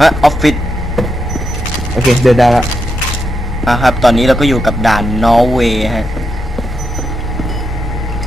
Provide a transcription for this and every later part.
ฮะออฟฟิศโอเค เดินได้ละอะครับ ตอนนี้เราก็อยู่กับด่านนอร์เวย์ฮะ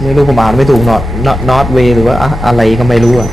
ไม่รู้ผมอ่านไม่ถูกนอตนอตเวหรือว่าอะอะไรก็ไม่รู้อะ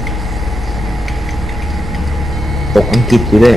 ตกอังกฤษอยู่ด้วย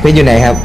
เพชรอยู่ไหนครับ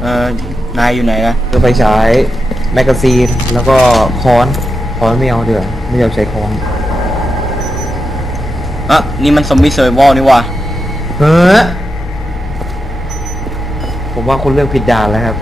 เอ่อนายอยู่ไหนนะเรือไฟฉายแมกกาซีนแล้วก็ค้อนค้อนไม่เอาเดือไม่ยอมใช้ค้อน อะนี่มันซอมบี้เซอร์วอลนี่ว่ะเฮ้อผมว่าคุณเลือกผิดด่านแล้วครับ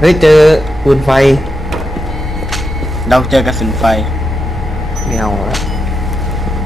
เฮ้ย เจอปืนไฟเราเจอกระสุนไฟ ไม่เอาละ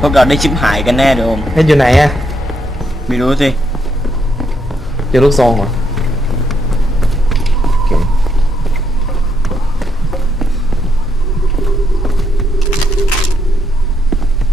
พวกเราได้ชิบหายกันแน่เดิมเพชรอยู่ไหนอะไม่รู้สิ เจอลูกซองเหรอโอเค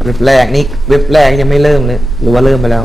เว็บแรกนี่เว็บแรกยังไม่เริ่มเลยหรือว่าเริ่มไปแล้ว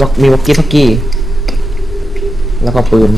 วอกมีวอกกี้ทักกี้ แล้วก็ปืน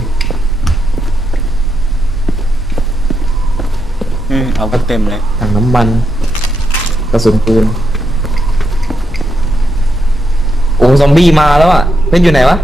อืมเอาไปเต็มเลยถังน้ำมัน กระสุนปืน โอ้ซอมบี้มาแล้วอะเป็นอยู่ไหนวะ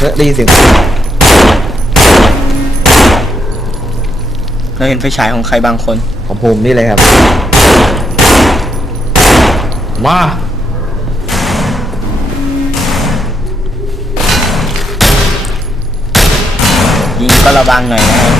เฮ้ยได้ยินเสียงเราเห็นไฟฉายของใครบางคน ของผมนี่เลยครับ มายิงก็ระวังหน่อยนะฮะ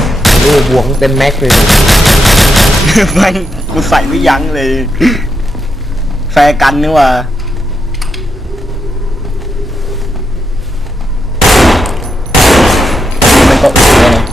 ดูบวกเต็มแม็กเลย แม่งกูใส่ไม่ยั้งเลย แฟร์กันนี่ว่ามันก็อึดเลยนะ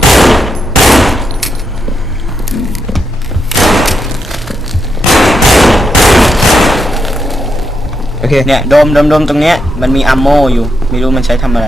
โอ เค เนี่ยโดมโดมโดมตรงเนี้ยมันมีอัมโมอยู่ ไม่รู้มันใช้ทำอะไร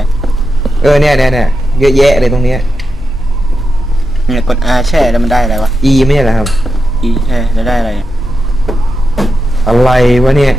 เออเนี่ยเนี่ยเนี่ยเยอะแยะเลยตรงเนี้ย เนี่ยกด R แช่แล้วมันได้อะไรวะ E ไม่ใช่เหรอครับ E แช่แล้วได้อะไรเนี่ยอะไรวะเนี่ย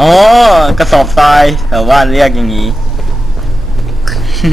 อ๋อกระสอบทรายแต่ว่าเรียกอย่างนี้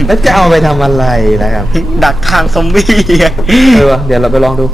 แล้วจะเอาไปทำอะไรนะครับ ดักทางซอมบี้อะเออวะเดี๋ยวเราไปลองดู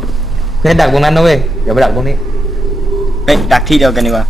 เพชรดักตรงนั้นนะเว้ยอย่าไปดักตรงนี้ เฮ้ยดักที่เดียวกันดีกว่า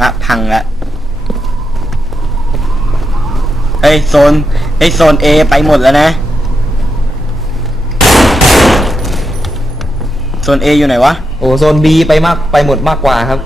อะพังละเฮ้ยโซนเฮ้ยโซน A ไปหมดแล้วนะโซน A อยู่ไหนวะโอ้โซน B ไปมากไปหมดมากกว่าครับ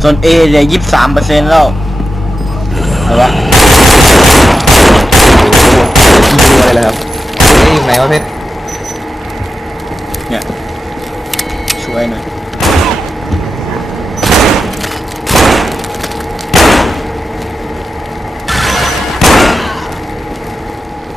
โซน A เหลือยี่สิบสามเปอร์เซ็นต์แล้วเอาวะดูอะไรเลยครับเอ๊ะอยู่ไหนวะเพชรเนี่ยช่วยหน่อย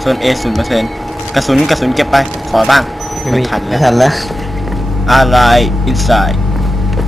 โซน A ศูนย์เปอร์เซ็นต์กระสุนกระสุนเก็บไป ขอบ้าง ไม่ทันไม่แล้วทันแล้ว อะไร inside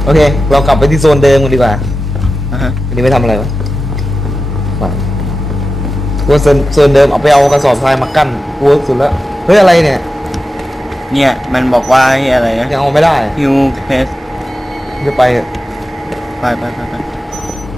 โอเค เรากลับไปที่โซนเดิมกันดีกว่า อะฮะวันนี้ไม่ทำอะไรวะไปว่าโซนโซนเดิมเอาไปเอากระสอบทรายมากั้นเวิร์กสุดแล้ว เฮ้ยอะไรเนี่ย เนี่ย มันบอกว่าให้อะไรนะยังเอาไม่ได้ฮิวเพสจะไปเถอะไปไปไปไป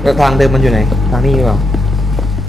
แล้วทางเดิมมันอยู่ไหน ทางนี้หรือเปล่า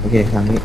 โอเค ทางนี้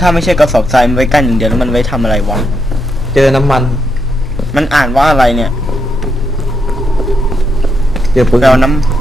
ถ้าไม่ใช่กระสอบทรายมันไว้กั้นอย่างเดียวแล้วมันไว้ทำอะไรวะ เจอน้ำมันมันอ่านว่าอะไรเนี่ยเจอปืนเราน้ำ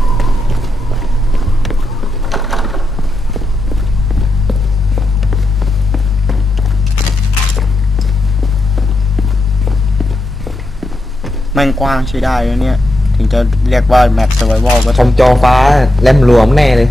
มันกว้างใช้ได้แล้วเนี่ย ถึงจะเรียกว่าแมป s u r v i v a l ก็คต้อองมจอฟ้าแลมหลวมแน่เลย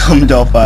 คอมจอฟ้า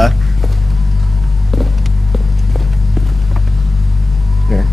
เนี่ย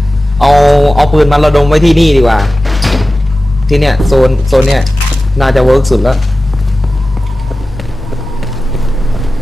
เอาเอาปืนมาระดมไว้ที่นี่ดีกว่า ที่เนี่ยโซนโซนเนี่ยน่าจะเวิร์กสุดแล้ว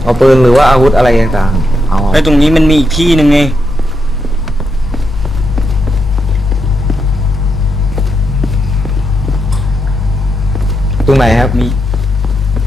เอาปืนหรือว่าอาวุธอะไรต่างๆเอาไอ้ยตรงนี้มันมีอีกที่หนึ่งไงตรงไหนครับมี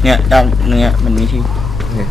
เนี่ยด้านเนี้ยมันมีที่เนี่ย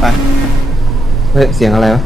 ไปเฮ้ยเสียงอะไรวะ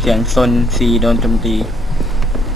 เสียงโซนซีโดนโจมตี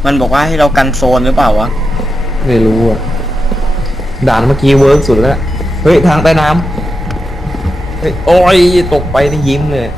มันบอกว่าให้เรากันโซนหรือเปล่าวะ ไม่รู้อะ ด่านเมื่อกี้เวิร์กสุดแล้ว เฮ้ย ทางใต้น้ำเฮ้ยโอ้ย ตกไปนี่ยิ้มเลย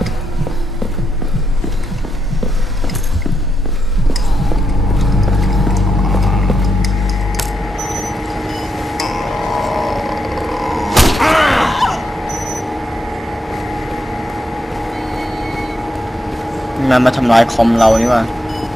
มันมาทำลายคอมเรานี่ว่า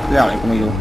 เพื่ออะไรก็ไม่รู้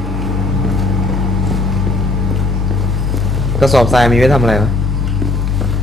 กระสอบทรายมีไว้ทำอะไรวะ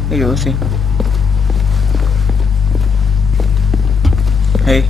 ไม่รู้สิ เฮ้ย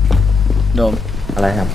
โดม อะไรครับ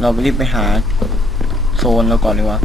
เราไปรีบไปหา โซนเราก่อนดีกว่า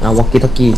เอาวอกกี้ทอกกี้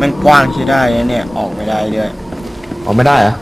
มันกว้างใช้ได้นะเนี่ย ออกไม่ได้ด้วยออกไม่ได้เหรอ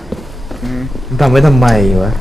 อืมมันทำไว้ทำไมวะ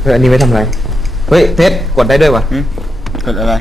เฮ้ยอันนี้ไว้ทำอะไร เฮ้ยเท็ดกดได้ด้วยวะหึเกิดอะไร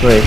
เฮ้ย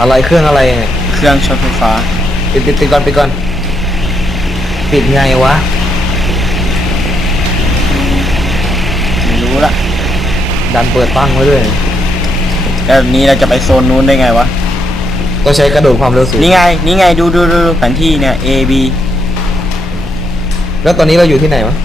อะไรเครื่องอะไรเนี่ยเครื่องช็อตไฟฟ้า ปิดปิดปิดก่อนปิดก่อน ปิดไงวะ ไม่รู้ละดันเปิดตั้งไว้ด้วย แล้วแบบนี้เราจะไปโซนนู้นได้ไงวะ ต้องใช้กระโดดความเร็วสูงนี่ไง นี่ไงดูดูดูดูแผนที่เนี่ย A B แล้วตอนนี้เราอยู่ที่ไหนวะ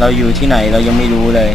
เราอยู่ที่ไหนเรายังไม่รู้เลย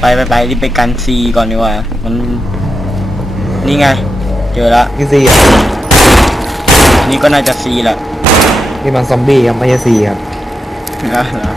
ไปไปไปรีบไปกัน C ก่อนดีกว่า มัน นี่ไง เจอละที่ซีอะนี่ก็น่าจะ C แหละนี่มันซอมบี้ครับไม่ใช่ซีครับอะเหรอ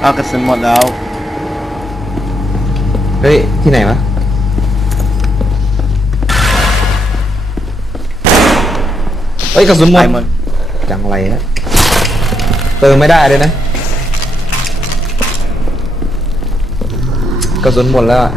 เอากระสุนหมดแล้ว เฮ้ย ที่ไหนวะเฮ้ยกระสุนหมไปดหมด จังไรฮะเติมไม่ได้เลยนะ กระสุนหมดแล้วอะ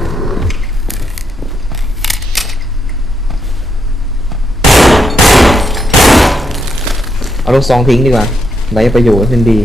เอาลูกซองทิ้งดีกว่าไรประโยชน์เป็นดี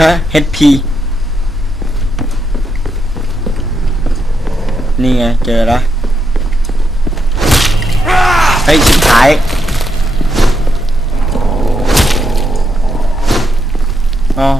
ฮะ HP นี่ไง เจอแล้วเฮ้ยชิบหาย อ๋อ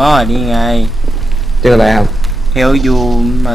อ๋อนี่ไง เจออะไรครับ เฮลยูมา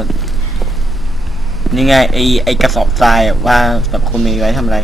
นี่ไงไอไอกระสอบทรายอะว่าแบบคุณมีไว้ทำอะไร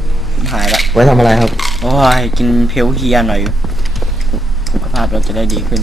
หายละไว้ทำอะไรครับ โอ้ยกินเพลเฮียหน่อยสุขภาพเราจะได้ดีขึ้น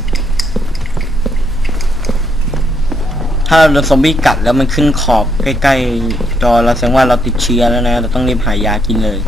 ถ้าเราโดนซอมบี้กัดแล้วมันขึ้นขอบใกล้ๆจอเราแสดงว่าเราติดเชื้อแล้วนะ เราต้องรีบหายากินเลย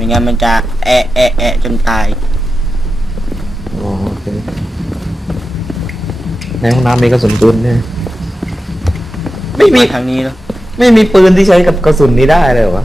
ไม่งั้นมันจะแอะแอะแอะจนตาย อ๋อโอเคในห้องน้ำมีกระสุนปืนเนี่ยไม่มี ทางนี้แล้วไม่มีปืนที่ใช้กับกระสุนนี้ได้เลยเหรอวะ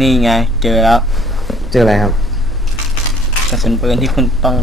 นี่ไง เจอแล้ว เจออะไรครับ กระสุนปืนที่คุณต้อง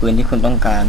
ปืนที่คุณต้องการ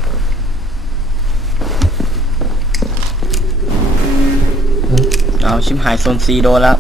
เอาชิมหายโซนซีโดนแล้ว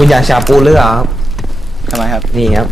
คุณอยากฉาบปูนหรือเปล่าครับทำไมครับ นี่ครับ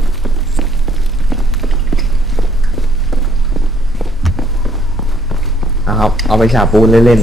นะครับ เอาไปฉาบปูนเล่น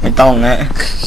ไม่ต้องนะ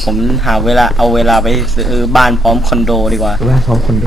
ผมหาเวลาเอาเวลาไปซื้อบ้านพร้อมคอนโดดีกว่า ๆบ้านพร้อมคอนโด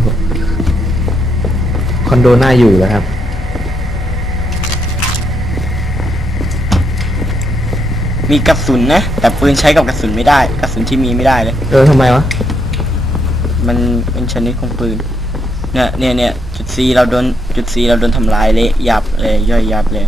คอนโดน่าอยู่แล้วครับ มีกระสุนนะ แต่ปืนใช้กับกระสุนไม่ได้ กระสุนที่มีไม่ได้เลย เออทำไมวะ มันเป็นชนิดของปืน เนี่ยเนี่ยเนี่ยจุดซีเราโดนจุดซีเราโดนทำลายเละยับเลยย่อยยับเลย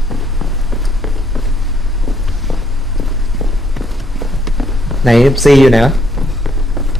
ไหนซีอยู่ไหนวะ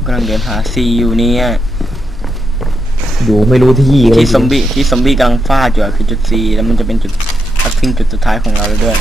กำลังเดินหาซีอยู่เนี่ยอยู่ไม่รู้ที่เลยที่ซอมบี้ที่ซอมบี้กำลังฟาดอยู่อะคือจุดซีแล้วมันจะเป็นจุดพักพิงจุดสุดท้ายของเราแล้วด้วย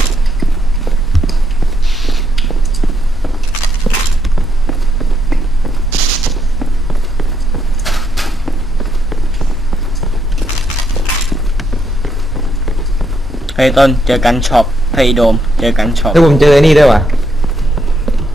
เฮ้ยต้นเจอกันช็อปเฮ้ยโดม เจอกันช็อปแล้วผมเจอไอ้นี่ด้วยวะ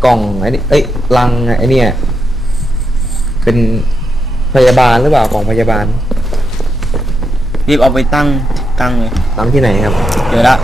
กล่องไอ้นี่เอ้ยลังไอ้เนี่ยเป็นพยาบาลหรือเปล่ากล่องพยาบาลรีบเอาไปตั้งตั้งเลยตั้งที่ไหนครับเจอละ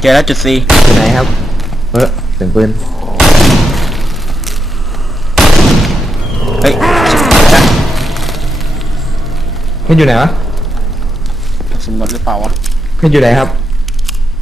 เจอแล้วจุดซีที่ไหนครับเออเสียงปืนเฮ้ยชิบหายละมันอยู่ไหนวะกระ สมบัติหรือเปล่าวะขึ้นอยู่ไหนครับ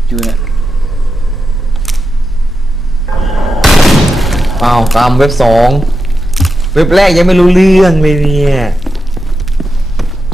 อยู่เนี่ยเปล่าตามเว็บสองเว็บแรกยังไม่รู้เรื่องเลยเนี่ย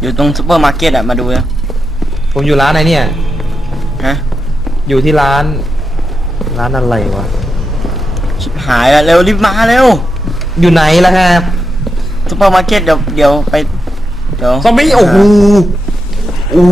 อยู่ตรงซุปเปอร์มาร์เก็ตอะมาดูนะผมอยู่ร้านไหนเนี่ย ฮะอยู่ที่ร้าน ร้านอะไรวะหายอะเร็วรีบมาเร็วอยู่ไหนล่ะครับซุปเปอร์มาร์เก็ตเดี๋ยวเดี๋ยวไปเดี๋ยวซอมบี้โอ้โห อู้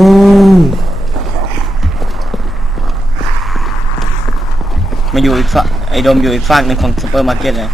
มาอยู่อีกฝั่งไอโดมอยู่อีกฝั่งหนึ่งของซูเปอร์มาร์เก็ตเลย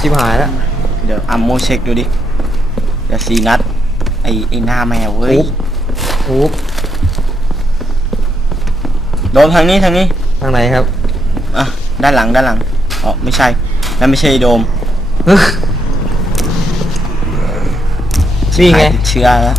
ชิบหายแล้วเดี๋ยวอัมโมเช็คดูดิ เดี๋ยวสีนัด ไอไอหน้าแมวเว้ยทุบทุบโดมทางนี้ทางนี้ ทางไหนครับ อะ ด้านหลังด้านหลัง อ๋อ ไม่ใช่ นั่นไม่ใช่ไอ้โดม นี่ไงหายติดเชื้อแล้ว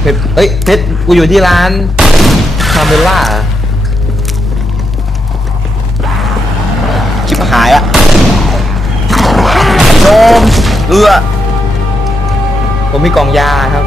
เพชรเอ้ยเพชรกูอยู่ที่ร้านคาเมล่าชิบหายอะโดมเอือผมมีกล่องยาครับ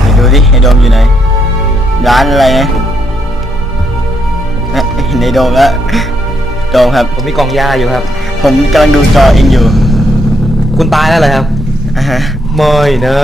ไปดูดิไอโดมอยู่ไหน ร้านอะไรนะนะเห็นไอโดมแล้ว โดมครับ ผมมีกล่องยาอยู่ครับ ผมกำลังดูจอเองอยู่ คุณตายแล้วเหรอครับอ่าฮะไม่นะ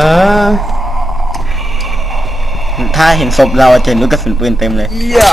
ถ้าเห็นศพเราจะเห็นลูกกระสุนปืนเต็มเลยเหี้ย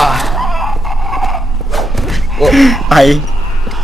โอ้ไป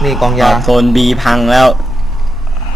นี่กล่องยา โซนบีพังแล้ว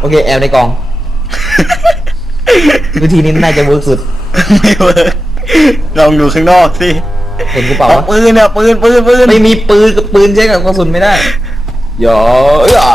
โอเคแอบในกล่อง วิธีนี้น่าจะเวิร์กสุด ไม่เวิร์กลองดูข้างนอกสิเห็นกูเปล่าเอาวะปืนอะปืนปืนปืนไม่มีปืนกับปืนใช้กับกระสุนไม่ได้อย่าอย่า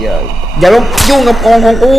อย่า อย่ามายุ่งกับกองของกู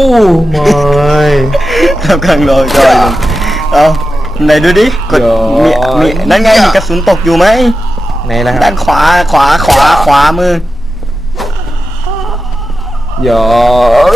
ไม่เรากำลังรอจอยอยู่เอาไหนดูดิกดเดี๋ยวมีมีนั่นไงมีกระสุนตกอยู่ไหมไหนล่ะคด้ารับนขวาขวาขวาขวามืออย่า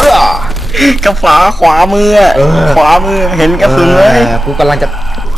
อย่ากับขวาขวามืออะเออขวามือเห็นกระสุนไหมเออกูกำลังจะ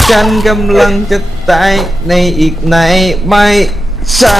ฉันกำลังจะตายในอีกไหนไม่ช้า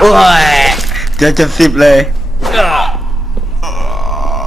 โอ้ยเจอเจ็ดสิบเลย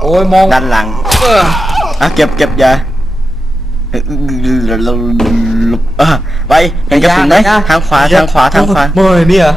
โอ้ยมองด้านหลังเอออะเก็บเก็บยาอะไปเห็นกระสุนไหมทางขวาทางขวาทางขวาเมื่อยเนี่ย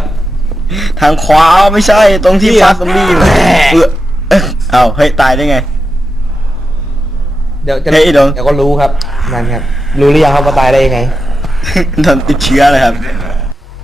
ทางขวาไม่ใช่ ตรงที่เนี่ยฟาซอมบี้อยู่แหม่เออเอ้ยเอาเฮ้ยตายได้ไง เดี๋ยวจะเฮ้ยไอ้ดงเดี๋ยวก็รู้ครับนั่นครับรู้หรือยังครับว่าตายได้ยังไงโดนติดเชื้อเลยครับ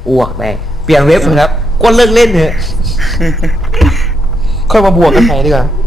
อ้วกแตกเปลี่ยนเว็บเถอะครับก็เลิกเล่นเถอะค่อยมาบวกกันใหม่ดีกว่าเออ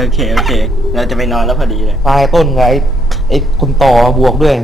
โอเคโอเค เราจะไปนอนแล้วพอดีเลย ปลายต้นไงไอ้ไอ้คนต่อบวกด้วย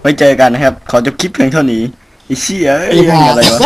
ไว้เจอกันนะครับ ขอจบคลิปเพียงเท่านี้ไอ้เชี่ยเอ้ยไอ้ห่าอะไรวะ